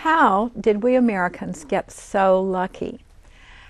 How did we Americans get so lucky?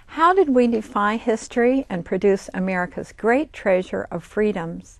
How did we defy history and produce America's great treasure of freedoms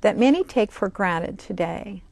that many take for granted today?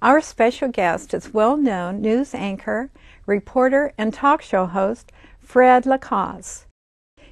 Our special guest is well known news anchor, reporter, and talk show host Fred LaCosse.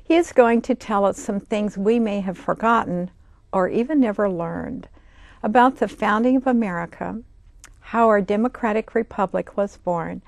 He is going to tell us some things we may have forgotten or even never learned about the founding of America, how our democratic republic was born,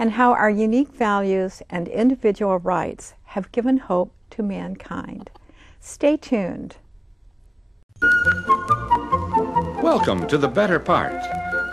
and how our unique values and individual rights have given hope to mankind. Stay tuned. Welcome to The Better Part,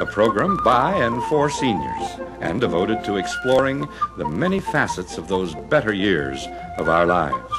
a program by and for seniors and devoted to exploring the many facets of those better years of our lives.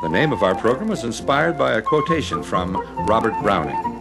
The name of our program is inspired by a quotation from Robert Browning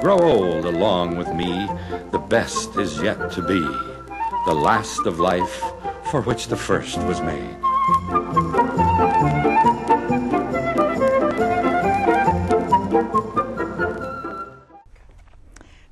Grow old along with me, the best is yet to be, the last of life for which the first was made.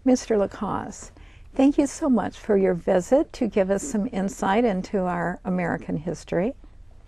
Mr. LaCosse, thank you so much for your visit to give us some insight into our American history.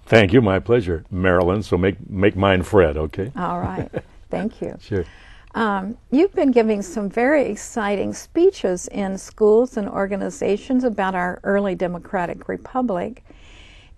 Thank you. My pleasure, Marilyn. So make make mine Fred, okay? All right. Thank you. Sure. Um, you've been giving some very exciting speeches in schools and organizations about our early democratic republic.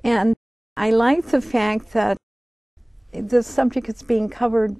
And I like the fact that the subject is being covered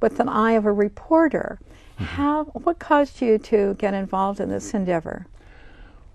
with an eye of a reporter. Mm-hmm. How, what caused you to get involved in this endeavor?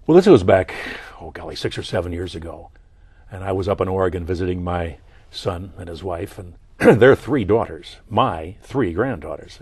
Well, this goes back, oh golly, six or seven years ago and I was up in Oregon visiting my son and his wife and their three daughters, my three granddaughters.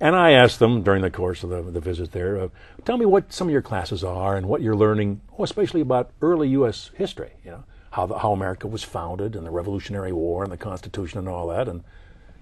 And I asked them during the course of the, the visit there, uh, tell me what some of your classes are and what you're learning, oh, especially about early U.S. history, you know, how, the, how America was founded and the Revolutionary War and the Constitution and all that. And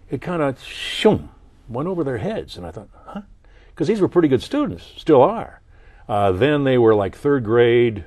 it kind of, shoom, went over their heads. And I thought, huh? Because these were pretty good students, still are. Uh, then they were like third grade,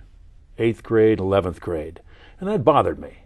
eighth grade, 11th grade. And that bothered me.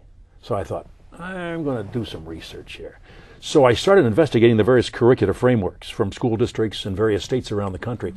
So I thought, I'm going to do some research here. So I started investigating the various curricular frameworks from school districts in various states around the country.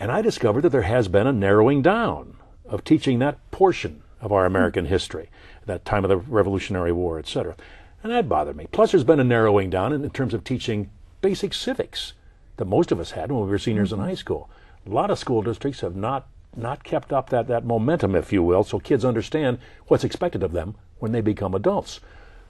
And I discovered that there has been a narrowing down of teaching that portion of our American history, that time of the Revolutionary War, etc. And that bothered me. Plus, there's been a narrowing down in, in terms of teaching basic civics that most of us had when we were seniors in mm-hmm. high school. A lot of school districts have not not kept up that, that momentum, if you will, so kids understand what's expected of them when they become adults.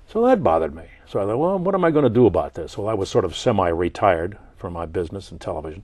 So that bothered me. So I thought, well, what am I going to do about this? Well, I was sort of semi retired from my business and television.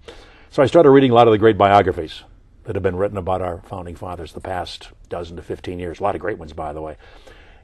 So I started reading a lot of the great biographies that have been written about our founding fathers the past dozen to 15 years. A lot of great ones, by the way.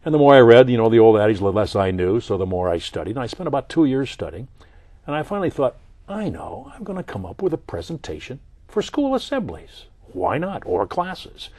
And the more I read, you know, the old adage, the less I knew, so the more I studied. And I spent about two years studying. And I finally thought, I know, I'm going to come up with a presentation for school assemblies why not? Or classes.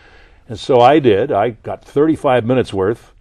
And so I did. I got 35 minutes worth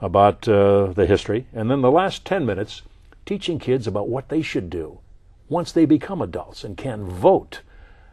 about uh, the history, and then the last 10 minutes teaching kids about what they should do once they become adults and can vote.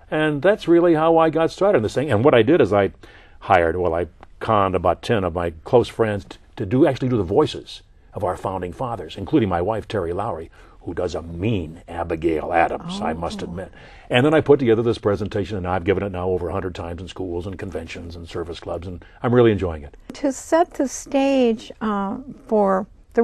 And that's really how I got started in this thing. And what I did is I hired, well, I conned about 10 of my close friends to do actually do the voices of our founding fathers, including my wife, Terry Lowry, who does a mean Abigail Adams, oh. I must oh. admit. And then I put together this presentation, and I've given it now over 100 times in schools and conventions and service clubs, and I'm really enjoying it. To set the stage uh, for the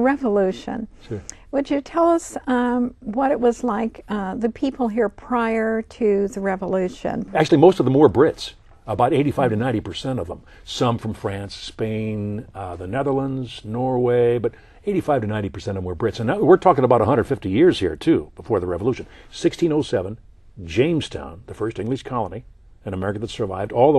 revolution, sure. would you tell us um, what it was like, uh, the people here prior to the revolution? Actually, most of them were Brits about 85 to 90 percent of them. Some from France, Spain, uh, the Netherlands, Norway, but 85 to 90 percent of them were Brits. And we're talking about 150 years here, too, before the Revolution. 1607, Jamestown, the first English colony, an America that survived, all the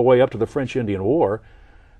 way up to the French Indian War,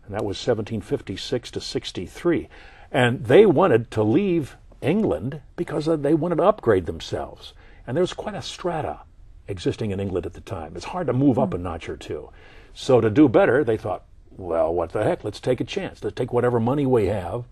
and that was 1756 to 63. And they wanted to leave England because they wanted to upgrade themselves. And there was quite a strata existing in England at the time. It's hard to move up a hmm. notch or two. So to do better, they thought, well, what the heck? Let's take a chance. Let's take whatever money we have.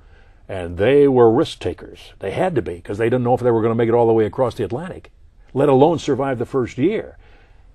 And they were risk takers. They had to be because they didn't know if they were going to make it all the way across the Atlantic let alone survive the first year.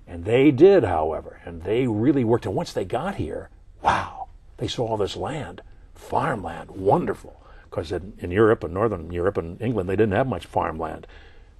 And they did, however, and they really worked. And once they got here, wow, they saw all this land, farmland, wonderful. Because in, in Europe and Northern Europe and England, they didn't have much farmland.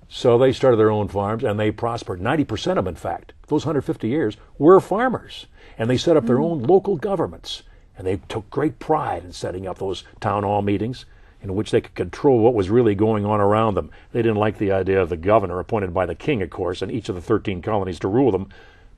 So they started their own farms and they prospered. 90% of them, in fact, those 150 years, were farmers. And they set up their hmm. own local governments. And they took great pride in setting up those town hall meetings in which they could control what was really going on around them. They didn't like the idea of the governor appointed by the king, of course, and each of the 13 colonies to rule them.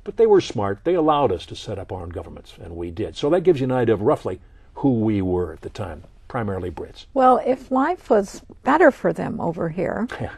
But they were smart. They allowed us to set up our own governments, and we did. So that gives you an idea of roughly who we were at the time, primarily Brits. Well, if life was better for them over here, Yeah.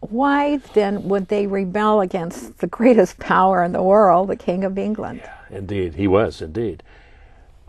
why then would they rebel against the greatest power in the world, the King of England? Indeed, he was, indeed.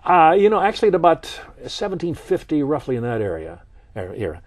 Uh, you know, actually, at about 1750, roughly in that area, er- era,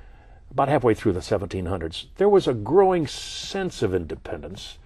about halfway through the 1700s, there was a growing sense of independence.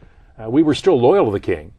Uh, we were still loyal to the king,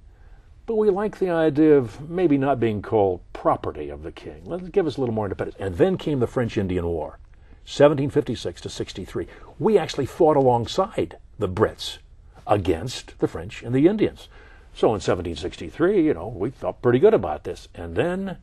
but we liked the idea of maybe not being called property of the king. Let's give us a little more independence. And then came the French Indian War, 1756 to 63. We actually fought alongside the Brits against the French and the Indians. So in 1763, you know, we felt pretty good about this. And then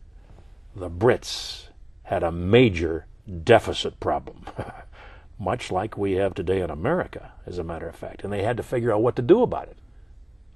the Brits had a major deficit problem, much like we have today in America, as a matter of fact. And they had to figure out what to do about it.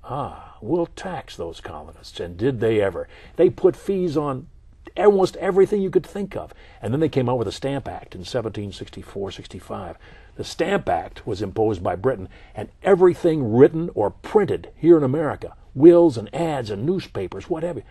Ah, we'll tax those colonists. And did they ever? They put fees on almost everything you could think of. And then they came out with the Stamp Act in 1764 65. The Stamp Act was imposed by Britain, and everything written or printed here in America wills and ads and newspapers, whatever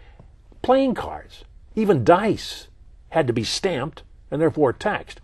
playing cards, even dice, had to be stamped and therefore taxed.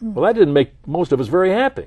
Well, that didn't make most of us very happy.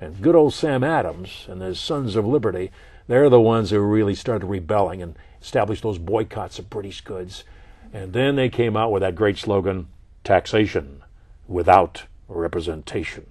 And good old Sam Adams and his Sons of Liberty, they're the ones who really started rebelling and established those boycotts of British goods. And then they came out with that great slogan taxation without representation.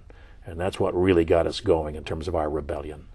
And that's what really got us going in terms of our rebellion.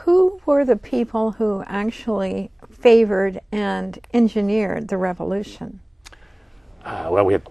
Who were the people who actually favored and engineered the revolution? Uh, well, we had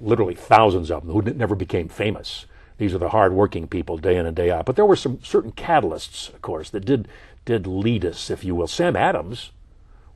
literally thousands of them who never became famous. These are the hardworking people day in and day out. But there were some certain catalysts, of course, that did did lead us, if you will. Sam Adams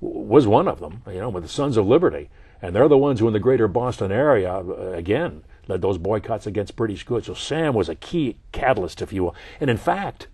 w- was one of them, you know, with the Sons of Liberty, and they're the ones who, in the greater Boston area, uh, again, led those boycotts against British goods. So Sam was a key catalyst, if you will. And in fact,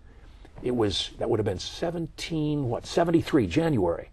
it was that would have been 17 what 73 January.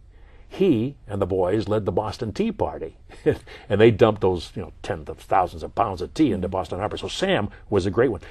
He and the boys led the Boston Tea Party, and they dumped those you know tens of thousands of pounds of tea into Boston Harbor. So Sam was a great one.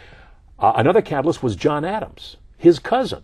Uh, another catalyst was John Adams, his cousin,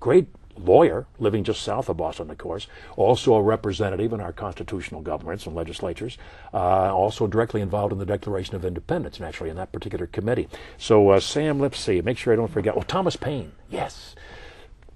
great lawyer living just south of Boston, of course, also a representative in our constitutional governments and legislatures, uh, also directly involved in the Declaration of Independence, naturally, in that particular committee. So, uh, Sam, let's see, make sure I don't forget. Well, Thomas Paine, yes.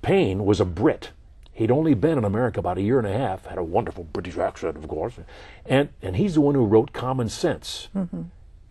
Paine was a Brit. He'd only been in America about a year and a half, had a wonderful British accent, of course, and, and he's the one who wrote Common Sense.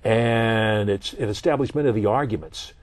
And it's an establishment of the arguments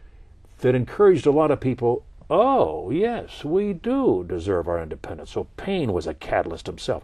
that encouraged a lot of people oh, yes, we do deserve our independence. So Paine was a catalyst himself.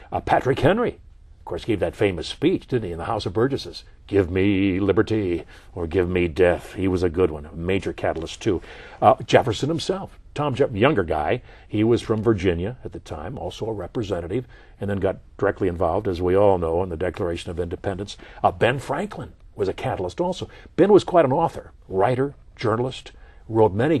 Uh, Patrick Henry, of course, gave that famous speech, didn't he, in the House of Burgesses? Give me liberty or give me death. He was a good one, a major catalyst, too. Uh, Jefferson himself, Tom Jefferson, younger guy, he was from Virginia at the time, also a representative, and then got directly involved, as we all know, in the Declaration of Independence. Uh, ben Franklin was a catalyst also. Ben was quite an author, writer, journalist, wrote many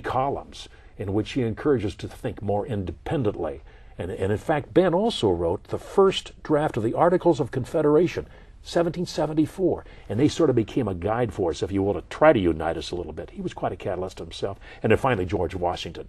columns in which he encouraged us to think more independently. And, and in fact, Ben also wrote the first draft of the Articles of Confederation, 1774. And they sort of became a guide for us, if you will, to try to unite us a little bit. He was quite a catalyst himself. And then finally, George Washington,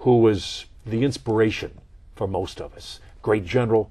who was the inspiration for most of us. Great general,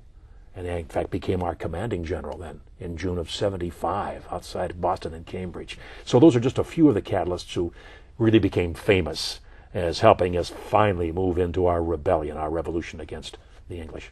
and in fact became our commanding general then in June of 75 outside Boston and Cambridge. So those are just a few of the catalysts who really became famous as helping us finally move into our rebellion, our revolution against the English.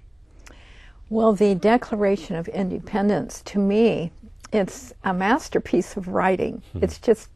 Well, the Declaration of Independence, to me, it's a masterpiece of writing. It's just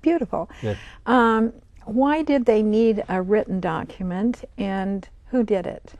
beautiful. Yeah. Um, why did they need a written document, and who did it?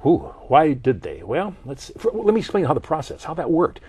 Who? Why did they? Well, let's for, let me explain how the process, how that worked.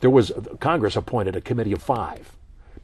There was uh, Congress appointed a committee of five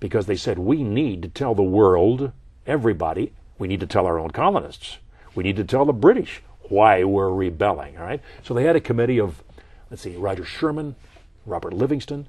because they said we need to tell the world, everybody, we need to tell our own colonists, we need to tell the British why we're rebelling. All right. So they had a committee of, let's see, Roger Sherman, Robert Livingston,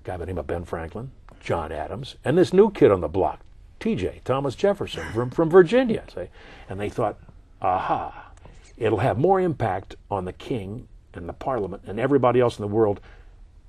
a guy by the name of Ben Franklin, John Adams, and this new kid on the block, T.J. Thomas Jefferson from from Virginia. See? And they thought, aha, it'll have more impact on the king and the parliament and everybody else in the world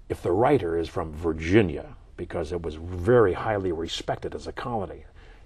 if the writer is from Virginia, because it was very highly respected as a colony.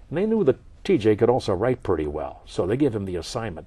And they knew that TJ could also write pretty well, so they gave him the assignment.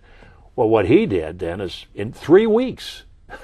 Well, what he did then is in three weeks,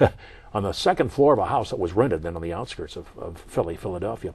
on the second floor of a house that was rented then on the outskirts of, of Philly, Philadelphia,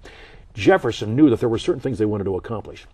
Jefferson knew that there were certain things they wanted to accomplish.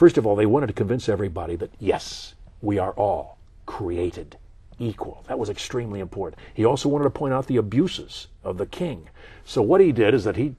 First of all, they wanted to convince everybody that, yes, we are all created equal. That was extremely important. He also wanted to point out the abuses of the king. So what he did is that he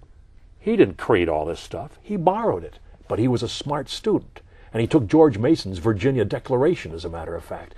he didn't create all this stuff. He borrowed it, but he was a smart student. And he took George Mason's Virginia Declaration, as a matter of fact,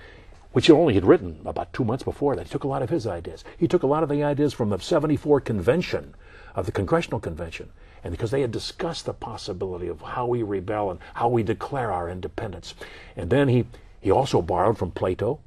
which he only had written about two months before that. He took a lot of his ideas. He took a lot of the ideas from the 74 convention, of the Congressional Convention, and because they had discussed the possibility of how we rebel and how we declare our independence. And then he, he also borrowed from Plato,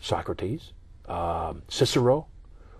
Socrates, um, Cicero,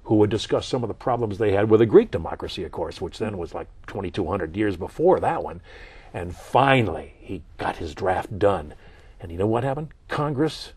who would discuss some of the problems they had with a Greek democracy, of course, which then was like 2,200 years before that one. And finally, he got his draft done. And you know what happened? Congress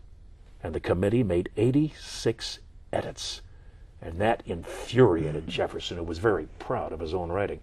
and the committee made 86 edits. And that infuriated Jefferson, who was very proud of his own writing.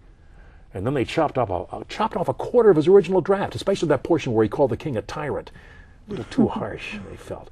And then they chopped off a, chopped off a quarter of his original draft, especially that portion where he called the king a tyrant. A little too harsh, they felt.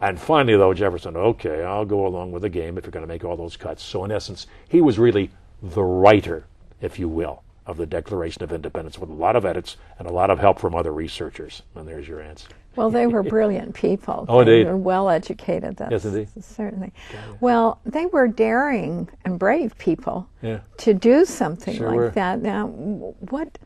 And finally, though, Jefferson, okay, I'll go along with the game if you're going to make all those cuts. So, in essence, he was really the writer, if you will, of the Declaration of Independence with a lot of edits and a lot of help from other researchers. And there's your answer. Well, they were brilliant people. oh, they indeed. were well educated. That's Yes, indeed. Certainly. Well, they were daring and brave people Yeah. to do something Sure like were. that. Now, what?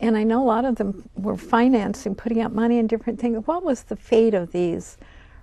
And I know a lot of them were financing, putting up money and different things. What was the fate of these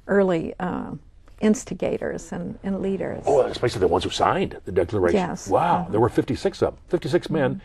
early uh, instigators and, and leaders? Oh, especially the ones who signed the Declaration. Yes. Wow, there were 56 of them, 56 men.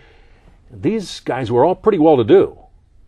These guys were all pretty well to do.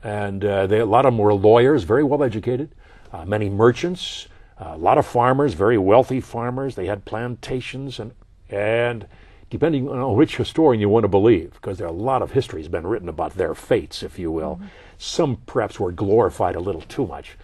And uh, they, a lot of them were lawyers, very well educated, uh, many merchants, a lot of farmers, very wealthy farmers. They had plantations, and, and depending on which historian you want to believe, because there are a lot of histories been written about their fates, if you will. Some perhaps were glorified a little too much.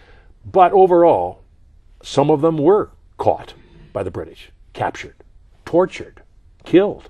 But overall, some of them were caught by the British, captured, tortured, killed.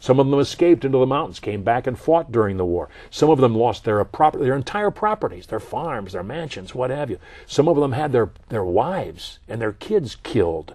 Some of them escaped into the mountains, came back and fought during the war. Some of them lost their, prop- their entire properties, their farms, their mansions, what have you. Some of them had their, their wives and their kids killed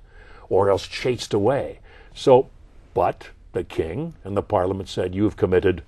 or else chased away. So, but the king and the parliament said, You've committed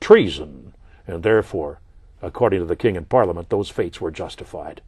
treason, and therefore, according to the king and parliament, those fates were justified.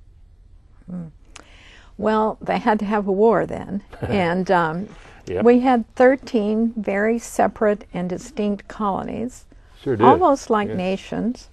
Well, they had to have a war then. and um, Yep. we had 13 very separate and distinct colonies, Sure did. almost like Yeah. nations.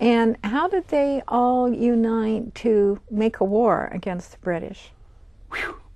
And how did they all unite to make a war against the British?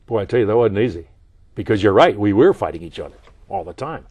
Boy, I tell you, that wasn't easy. Because you're right, we were fighting each other all the time.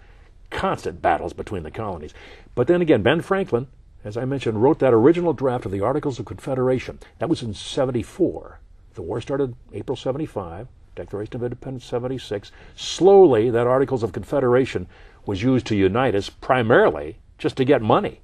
Constant battles between the colonies. But then again, Ben Franklin, as I mentioned, wrote that original draft of the Articles of Confederation. That was in 74. The war started April 75, Declaration of Independence 76. Slowly, that Articles of Confederation was used to unite us primarily just to get money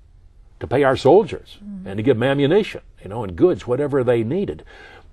to pay our soldiers mm-hmm. and to give them ammunition, you know, and goods, whatever they needed.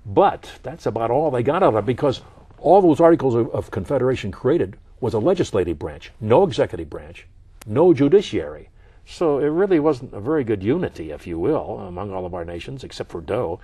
But that's about all they got out of it because all those articles of, of confederation created was a legislative branch, no executive branch, no judiciary. So it really wasn't a very good unity, if you will, among all of our nations, except for Doe.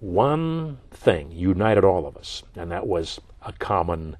One thing united all of us, and that was a common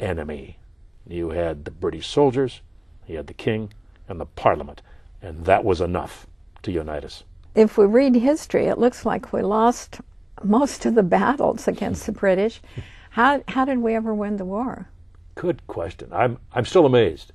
enemy. You had the British soldiers, you had the king, and the parliament, and that was enough to unite us. If we read history, it looks like we lost most of the battles against the British. How, how did we ever win the war? Good question. I'm I'm still amazed.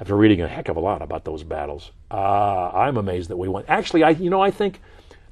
After reading a heck of a lot about those battles, uh, I'm amazed that we won. Actually, I you know I think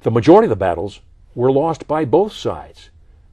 the majority of the battles were lost by both sides.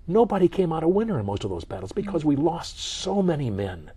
Nobody came out a winner in most of those battles because we lost so many men.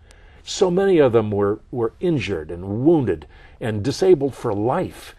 So many of them were, were injured and wounded and disabled for life.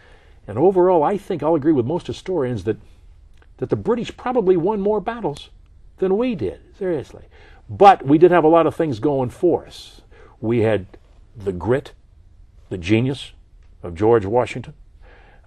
And overall, I think I'll agree with most historians that that the British probably won more battles than we did, seriously. But we did have a lot of things going for us. We had the grit, the genius of George Washington.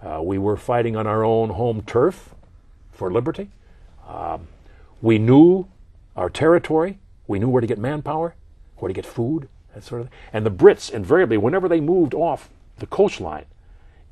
Uh, we were fighting on our own home turf for liberty. Um, we knew our territory. We knew where to get manpower, where to get food, That sort of, thing. and the Brits invariably, whenever they moved off the coastline,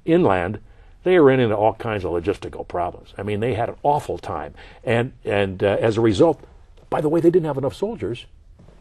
inland, they ran into all kinds of logistical problems. I mean, they had an awful time, and and uh, as a result, by the way, they didn't have enough soldiers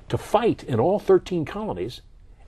to fight in all 13 colonies,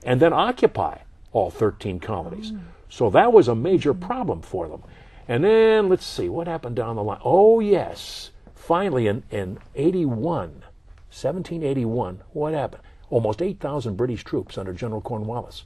and then occupy all 13 colonies. So that was a major problem for them. And then let's see what happened down the line. Oh yes, finally in in 81, 1781, what happened? Almost 8,000 British troops under General Cornwallis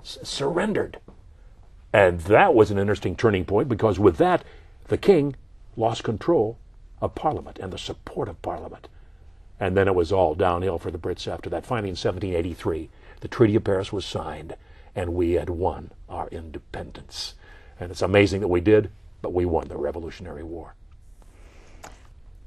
s- surrendered. And that was an interesting turning point because with that, the king lost control of Parliament and the support of Parliament. And then it was all downhill for the Brits after that. Finally, in 1783, the Treaty of Paris was signed, and we had won our independence. And it's amazing that we did, but we won the Revolutionary War.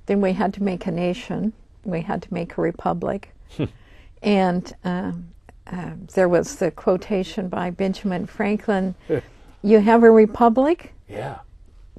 Then we had to make a nation. We had to make a republic. and um, uh, there was the quotation by Benjamin Franklin You have a republic, Yeah.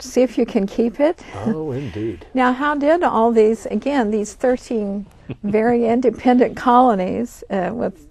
see if you can keep it. Oh, indeed. Now, how did all these, again, these 13 very independent colonies uh, with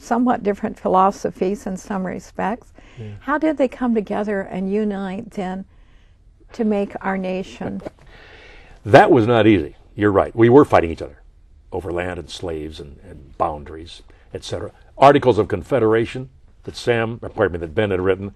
somewhat different philosophies in some respects, how did they come together and unite then to make our nation? That was not easy. You're right. We were fighting each other over land and slaves and, and boundaries, etc. Articles of Confederation that Sam, or pardon me, that Ben had written.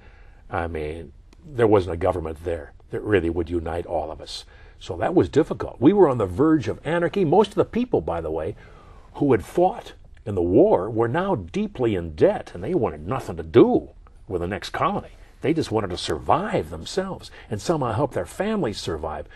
I mean, there wasn't a government there that really would unite all of us. So that was difficult. We were on the verge of anarchy. Most of the people, by the way, who had fought in the war were now deeply in debt, and they wanted nothing to do with the next colony. They just wanted to survive themselves and somehow help their families survive.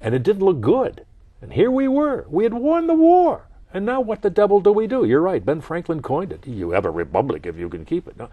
And it didn't look good. And here we were. We had won the war. And now what the devil do we do? You're right. Ben Franklin coined it. You have a republic if you can keep it. No.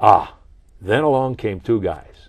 Ah, then along came two guys.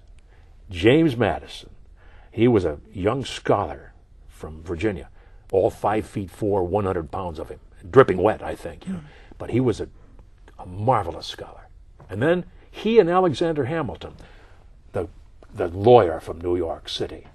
James Madison. He was a young scholar from Virginia, all five feet four, 100 pounds of him, dripping wet, I think. You know. But he was a, a marvelous scholar. And then he and Alexander Hamilton, the, the lawyer from New York City,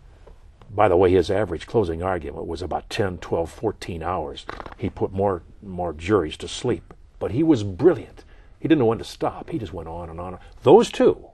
by the way, his average closing argument was about 10, 12, 14 hours. He put more, more juries to sleep. But he was brilliant. He didn't know when to stop. He just went on and on. Those two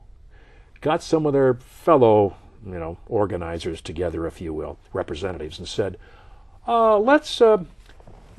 got some of their fellow, you know, organizers together, if you will, representatives, and said, uh, let's, uh,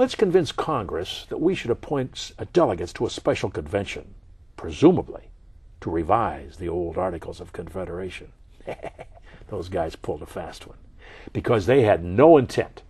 let's convince Congress that we should appoint delegates to a special convention, presumably to revise the old Articles of Confederation. Those guys pulled a fast one because they had no intent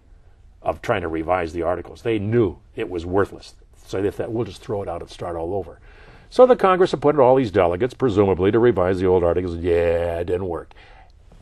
of trying to revise the articles. They knew it was worthless. So they thought, we'll just throw it out and start all over. So the Congress appointed all these delegates, presumably to revise the old articles. Yeah, it didn't work.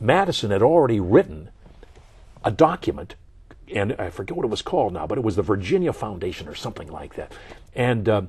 Madison had already written a document, and I forget what it was called now, but it was the Virginia Foundation or something like that. And, uh,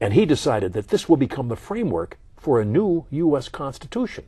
and he decided that this will become the framework for a new U.S. Constitution.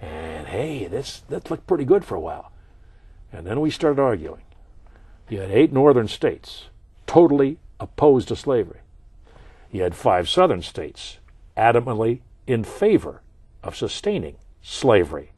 And hey, this that looked pretty good for a while. And then we started arguing. You had eight northern states totally opposed to slavery. You had five southern states adamantly in favor of sustaining slavery.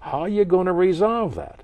How are you going to resolve that?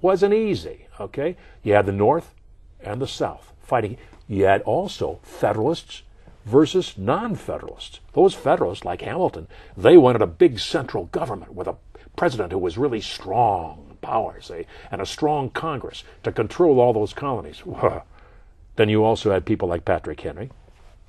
Wasn't easy, okay? You had the North and the South fighting. You had also Federalists versus non-Federalists. Those Federalists, like Hamilton, they wanted a big central government with a president who was really strong powers, and a strong Congress to control all those colonies. then you also had people like Patrick Henry,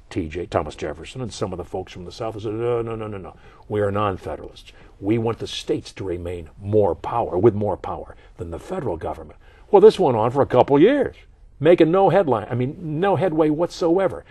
T.J. Thomas Jefferson, and some of the folks from the South who said, no, no, no, no, no. We are non-Federalists. We want the states to remain more power, with more power than the federal government. Well, this went on for a couple years, making no headline. I mean, no headway whatsoever.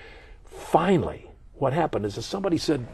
Finally, what happened is that somebody said,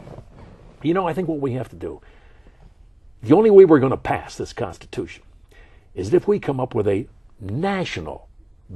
you know, I think what we have to do, the only way we're going to pass this Constitution is if we come up with a national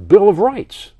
Bill of Rights.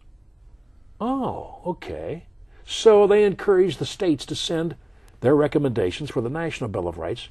Oh, okay. So they encouraged the states to send their recommendations for the National Bill of Rights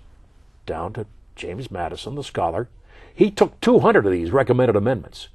down to James Madison, the scholar. He took 200 of these recommended amendments,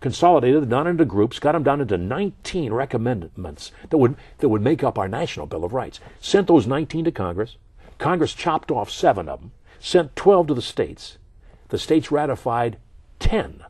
consolidated them down into groups, got them down into 19 recommendments that would, that would make up our National Bill of Rights. Sent those 19 to Congress. Congress chopped off seven of them, sent 12 to the states. The states ratified 10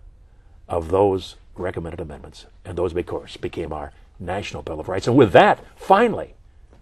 of those recommended amendments, and those, of course, became our National Bill of Rights. And with that, finally,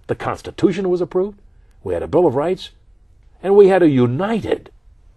The Constitution was approved. We had a Bill of Rights. And we had a united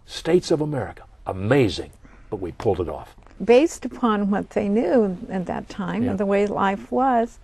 States of America. Amazing. But we pulled it off. Based upon what they knew at that time Yeah. and the way life was,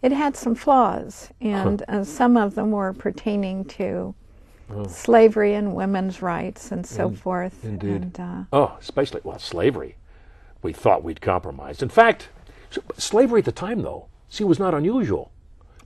it had some flaws, and uh, some of them were pertaining to slavery and women's rights and so forth. indeed. And, uh, Oh, especially, well, slavery. We thought we'd compromised. In fact, slavery at the time, though, see, was not unusual.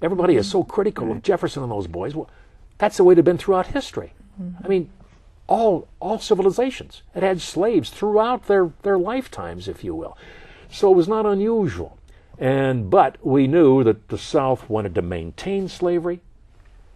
Everybody is so critical of Jefferson and those boys. Well, that's the way it had been throughout history. I mean, all all civilizations had had slaves throughout their, their lifetimes, if you will. So it was not unusual. And but we knew that the South wanted to maintain slavery.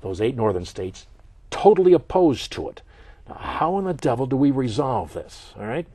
Those eight northern states totally opposed to it. Now, how in the devil do we resolve this? All right?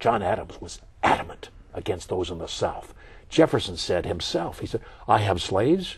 John Adams was adamant against those in the South. Jefferson said himself, he said, I have slaves,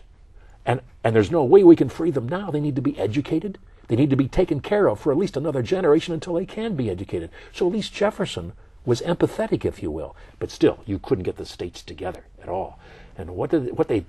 and, and there's no way we can free them now. They need to be educated. They need to be taken care of for at least another generation until they can be educated. So at least Jefferson was empathetic, if you will. But still, you couldn't get the states together at all. And what, did, what they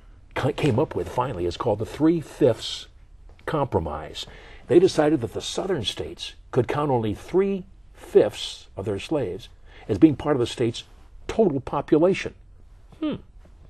came up with finally is called the Three Fifths Compromise. They decided that the southern states could count only three fifths of their slaves as being part of the state's total population. Hmm.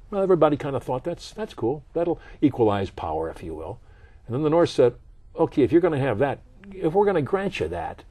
Well, everybody kind of thought that's that's cool. That'll equalize power, if you will. And then the North said, okay, if you're going to have that, if we're going to grant you that,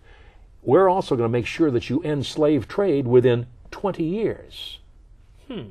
we're also going to make sure that you end slave trade within 20 years. Hmm.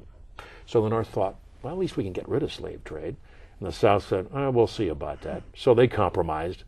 So the North thought, well, at least we can get rid of slave trade. And the South said, oh, we'll see about that. So they compromised.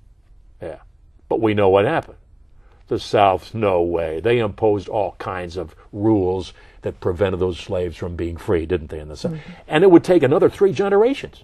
Yeah. But we know what happened. The South, no way. They imposed all kinds of rules that prevented those slaves from being free, didn't they, in the South? And it would take another three generations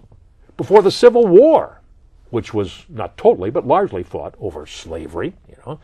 before the Civil War, which was not totally, but largely fought over slavery, you know,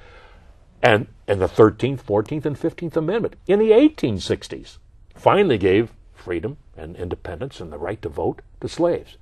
and, and the 13th, 14th, and 15th Amendment in the 1860s finally gave freedom and independence and the right to vote to slaves.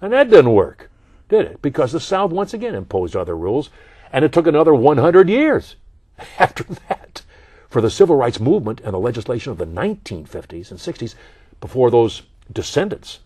And that didn't work, did it? Because the South once again imposed other rules, and it took another 100 years after that for the civil rights movement and the legislation of the 1950s and 60s before those descendants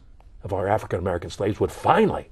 of our African American slaves would finally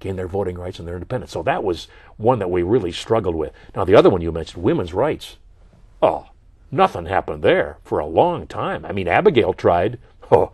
gain their voting rights and their independence. So that was one that we really struggled with. Now, the other one you mentioned, women's rights. Oh, nothing happened there for a long time. I mean, Abigail tried. Oh,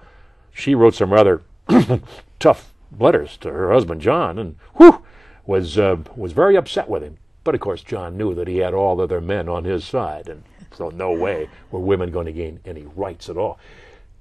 she wrote some rather tough letters to her husband John, and whew, was uh, was very upset with him. But of course, John knew that he had all other men on his side, and so no way were women going to gain any rights at all.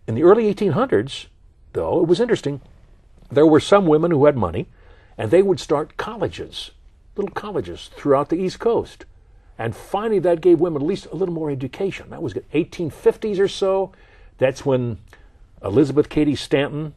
In the early 1800s, though, it was interesting. There were some women who had money, and they would start colleges, little colleges throughout the East Coast. And finally, that gave women at least a little more education. That was 1850s or so. That's when Elizabeth Cady Stanton,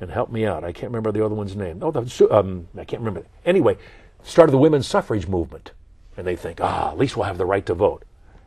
and help me out, I can't remember the other one's name. Oh, the, um, I can't remember. Anyway, started the women's suffrage movement. And they think, ah, at least we'll have the right to vote.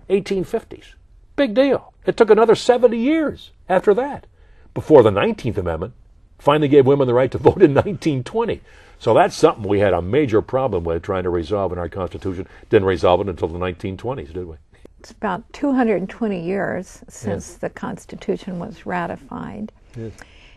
1850s. Big deal. It took another 70 years after that before the 19th Amendment finally gave women the right to vote in 1920. So that's something we had a major problem with trying to resolve in our Constitution. Didn't resolve it until the 1920s, did we? It's about 220 years since the Constitution was ratified. Yes.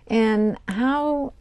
And how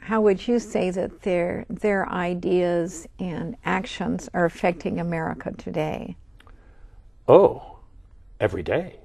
how would you say that their their ideas and actions are affecting America today? Oh, every day.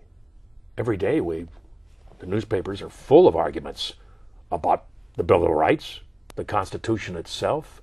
Every day we the newspapers are full of arguments about the Bill of Rights, the Constitution itself.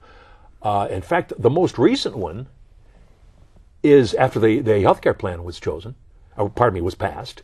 Uh, in fact, the most recent one is after the, the health care plan was chosen, or pardon me, was passed.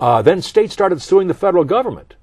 Uh, then states started suing the federal government.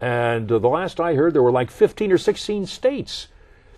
And uh, the last I heard, there were like 15 or 16 states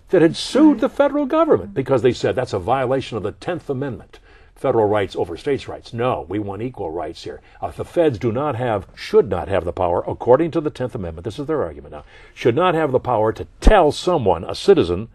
that had sued the federal government because they said that's a violation of the 10th Amendment federal rights over states' rights. No, we want equal rights here. Uh, the feds do not have, should not have the power, according to the 10th Amendment, this is their argument now, should not have the power to tell someone, a citizen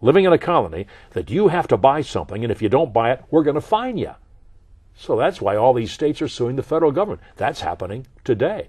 living in a colony, that you have to buy something, and if you don't buy it, we're going to fine you. So that's why all these states are suing the federal government. That's happening today.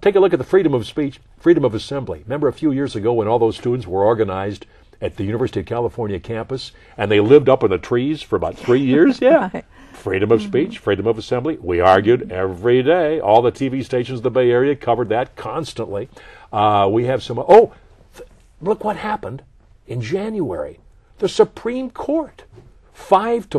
Take a look at the freedom of speech, freedom of assembly. Remember a few years ago when all those students were organized at the University of California campus and they lived up in the trees for about three years? Yeah. Right. Freedom of speech, freedom of assembly. We argued every day. All the TV stations in the Bay Area covered that constantly. Uh, we have some. Oh, th- look what happened in January. The Supreme Court. Five to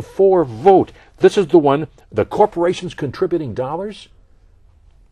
four vote. This is the one, the corporations contributing dollars.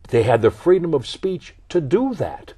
They had the freedom of speech to do that.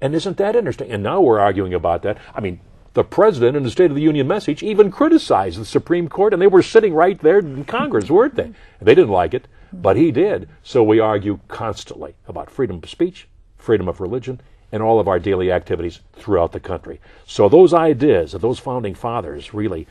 And isn't that interesting? And now we're arguing about that. I mean, the president in the State of the Union message even criticized the Supreme Court, and they were sitting right there in Congress, weren't they? They didn't like it, but he did. So we argue constantly about freedom of speech, freedom of religion, and all of our daily activities throughout the country. So those ideas of those founding fathers really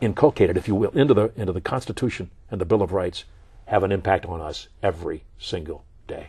inculcated, if you will, into the into the Constitution and the Bill of Rights have an impact on us every single day.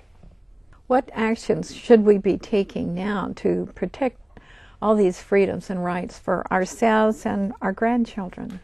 What actions should we be taking now to protect all these freedoms and rights for ourselves and our grandchildren?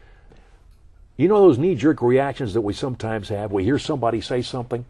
You know those knee jerk reactions that we sometimes have? We hear somebody say something.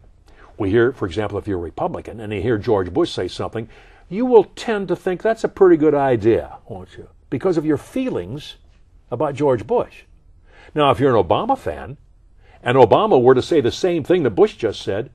We hear, for example, if you're a Republican and you hear George Bush say something, you will tend to think that's a pretty good idea, won't you? Because of your feelings about George Bush. Now, if you're an Obama fan and Obama were to say the same thing that Bush just said,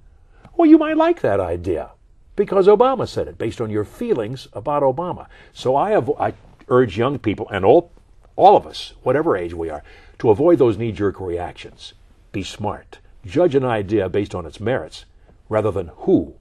well, you might like that idea because Obama said it based on your feelings about Obama. So I, have, I urge young people and all, all of us, whatever age we are, to avoid those knee jerk reactions. Be smart. Judge an idea based on its merits rather than who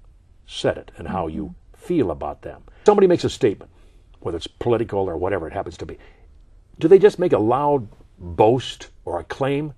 said it and how you feel about them. Somebody makes a statement, whether it's political or whatever it happens to be. Do they just make a loud boast or a claim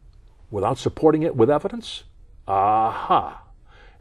without supporting it with evidence? Aha.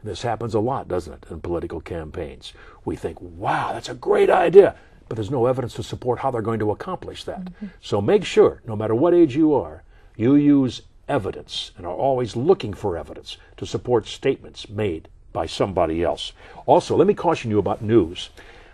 And this happens a lot, doesn't it, in political campaigns? We think, wow, that's a great idea, but there's no evidence to support how they're going to accomplish that. Mm-hmm. So make sure, no matter what age you are, you use evidence and are always looking for evidence to support statements made by somebody else. Also, let me caution you about news.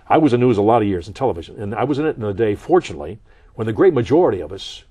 I was in news a lot of years in television, and I was in it in a day, fortunately, when the great majority of us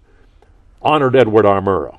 honored Edward R. Murrow.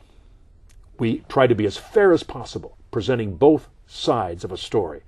We tried to be as fair as possible, presenting both sides of a story.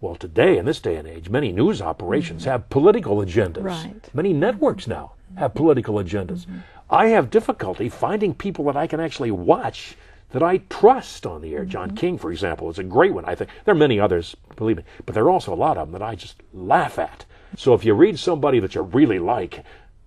Well, today, in this day and age, many news operations mm-hmm. have political agendas. Right. Many networks now have political agendas. Mm-hmm. I have difficulty finding people that I can actually watch that I trust on the air. Mm-hmm. John King, for example, is a great one. I think there are many others, believe me, but there are also a lot of them that I just laugh at. So if you read somebody that you really like,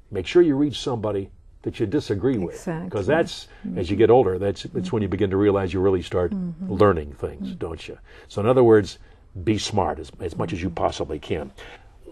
make sure you read somebody that you disagree with, because that's mm-hmm. as you get older, that's that's when you begin to realize you really start mm-hmm. learning things, mm-hmm. don't you? So in other words, be smart as as much as you possibly can.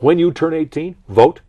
When you turn 18, vote.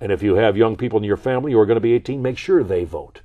And if you have young people in your family who are going to be 18, make sure they vote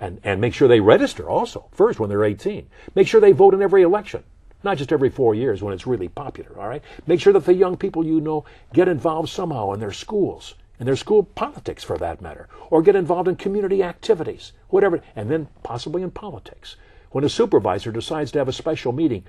and, and make sure they register also first when they're 18. Make sure they vote in every election, not just every four years when it's really popular, all right? Make sure that the young people you know get involved somehow in their schools, in their school politics for that matter, or get involved in community activities, whatever, and then possibly in politics. When a supervisor decides to have a special meeting,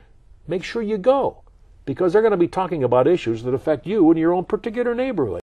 make sure you go because they're going to be talking about issues that affect you in your own particular neighborhood.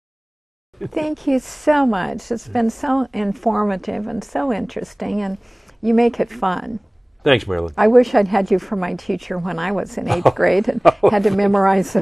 Thank you so much. It's been so informative and so interesting, and you make it fun. Thanks, Marilyn. I wish I'd had you for my teacher when I was in eighth grade and had to memorize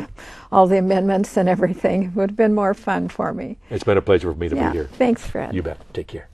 all the amendments and everything. It would have been more fun for me. It's been a pleasure for me to yeah, be here. Thanks, Fred. You bet. Take care.